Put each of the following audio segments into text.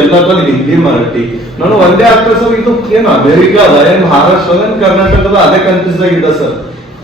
ಎಲ್ಲದಲ್ಲಿ ಹಿಂದಿ ಮರಾಠಿ. ನಾನು ಒಂದೇ ಆಗ್ತದೆ ಸರ್ ಇದು ಏನು ಅಮೆರಿಕ ಅದ? ಏನ್ ಮಹಾರಾಷ್ಟ್ರ ಅದ? ಏನ್ ಕರ್ನಾಟಕದ ಅದೇ? ಕಂಟ್ರೀಸ್ ಆಗಿದ್ದ ಸರ್.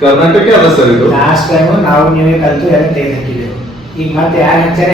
ಕರ್ನಾಟಕ ಅದ ಸರ್ ಇದು. ಲಾಸ್ಟ್ ಟೈಮ್ ನಾವು ನೀವೇ ಕಲ್ತು ಎಲ್ಲ ತೆಗೆದು ಹಾಕಿದ್ದೆವು ಈಗ ಮತ್ತೆ ಯಾರು ಹಚ್ಚಾರೆ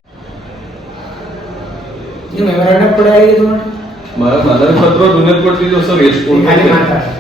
ನೀವು ಮೆಮೊರಾಂಡಮ್ ಕೂಡ ಇದು ಮನವಿ ಪತ್ರ ದುನಿಯದ್ ಕೊಟ್ಟಿದ್ದೀವಿ ಸರ್ ಎಷ್ಟು.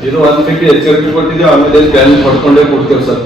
ಇದು ಒಂದ್ ಪೈಕಿ ಎಚ್ಚರಿಕೆ ಕೊಟ್ಟಿದ್ದೀವಿ ಆಮೇಲೆ ಬ್ಯಾನ್ ಪಡ್ಕೊಂಡೇ ಕೊಡ್ತೇವೆ ಸರ್.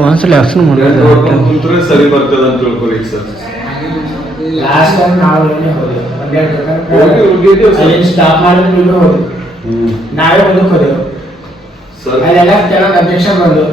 ಒಂದ್ಸಲ ಆಕ್ಷನ್ ಮಾಡಿ ಸರಿ ಬರ್ತದ ಅಂತ ತಿಳ್ಕೊಳಿ ಸರ್. ಲಾಸ್ಟ್ ಟೈಮ್ ನಾವು ಏನೇ ಹೋದೆವು ಒಂದೆರಡು ಸರ್. ಅಲ್ಲಿ ಸ್ಟಾಪ್ ಮಾಡಿದ್ರೆ ನೀವು ಹೋಗಿ ನಾವೇ ಮುಂದಕ್ಕೆ ಹೋದೆವು. ಸರ್. ಅಲ್ಲೆಲ್ಲ ಕೆಲವೊಂದು ಅಬ್ಜೆಕ್ಷನ್ ಬಂದು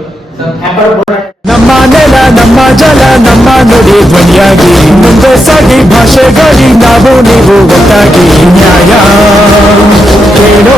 ನಮ್ಮ ನೆಲ ನಮ್ಮ ಜಲ ನಮ್ಮ ನುಡಿ ಧ್ವನಿಯಾಗಿ. ಮುಂದೆ ಸಾಗಿ ಭಾಷೆಗಾಗಿ ನಾವು ನೀವು ಒಟ್ಟಾಗಿ ನ್ಯಾಯ ಕೇಳೋ.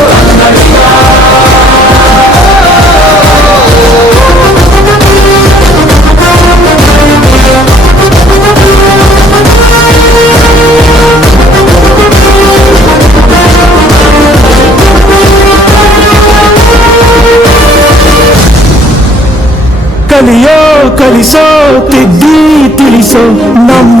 ಕಲಿಯೋ ಕಲಿಸೋ ತಿದ್ದಿ ತಿಳಿಸೋ ನಮ್ಮ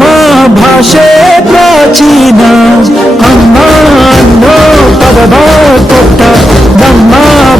ಭಾಷೆ ಪ್ರಾಚೀನ ಅಮ್ಮ ಅನ್ನೋ ಪದವ ಕೊಟ್ಟ ನಮ್ಮ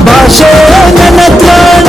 ಭಾಷೆ ನನ್ನ ತ್ರಾಣ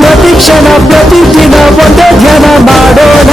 ಪ್ರತಿ ಕ್ಷಣ ಪ್ರತಿ ದಿನ ಒಂದೇ ಧ್ಯಾನ ಮಾಡೋಣ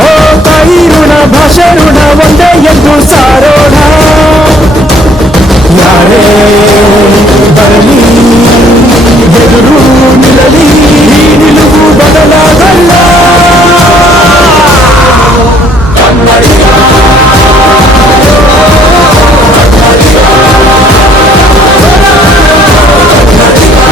ಓ ತಾಯಿ ಋಣ ಭಾಷೆ ಋಣ ಒಂದೇ ಎಂದು ಸಾ